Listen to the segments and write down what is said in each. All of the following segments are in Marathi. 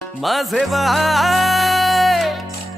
माझे बाय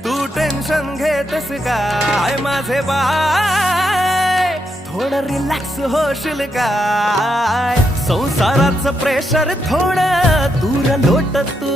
तू टेन्शन घेतस काय? माझे बाय थोडं रिलॅक्स होशील काय? संसाराचं प्रेशर थोडं दूर लोट तू.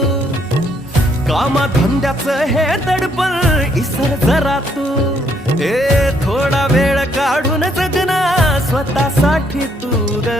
कामा धंद्याचं हे दडपण इसर जरा तू. ए थोडा वेळ काढून जगना स्वतःसाठी तू ग.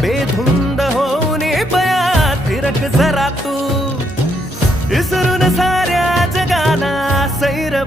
बेधुंद होऊन बया फिरक जरा तू.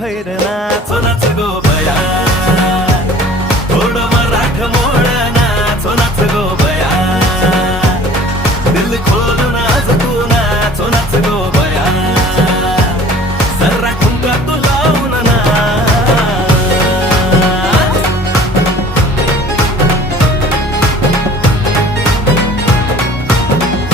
भैरनाथ नाच गो भैरनाथ